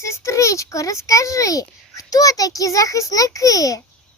Сестричко, розкажи, хто такі захисники?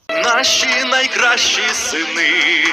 Наші найкращі сини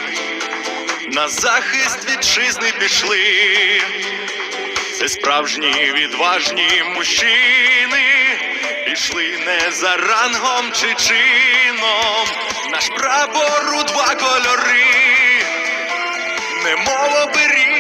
на захист вітчизни пішли. Це справжні відважні мужчини, пішли не за рангом чи чином. Наш прапор у два кольори, немов оберіг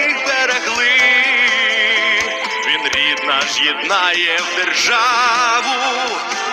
наш єднає в державу,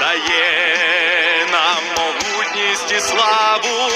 дає нам могутність і славу.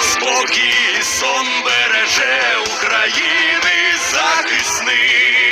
Спокій сон береже України захисник.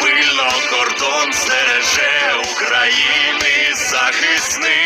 Пильно кордон стереже України захисник.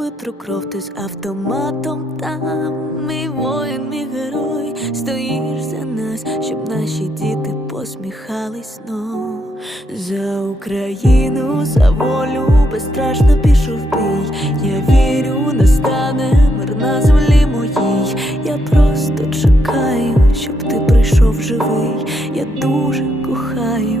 Сльозами кров ти з автоматом там. Мій воїн, мій герой, стоїш за нас, щоб наші діти посміхались знов. За Україну, за волю безстрашно пішов бій. Я вірю, настане мир на землі моїй. Я просто чекаю, щоб ти прийшов живий. Я дуже кохаю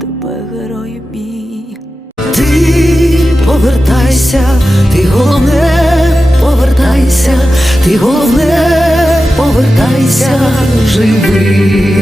тебе, герою мій. Ти повертайся, ти головне, повертайся, ти головне, повертайся живий.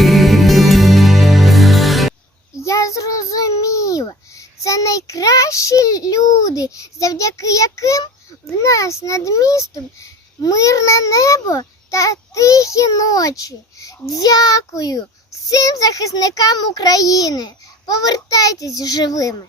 Я зрозуміла. Це найкращі люди, завдяки яким в нас над містом мирне небо та тихі ночі. Дякую всім захисникам України. Повертайтесь живими.